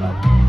Bye.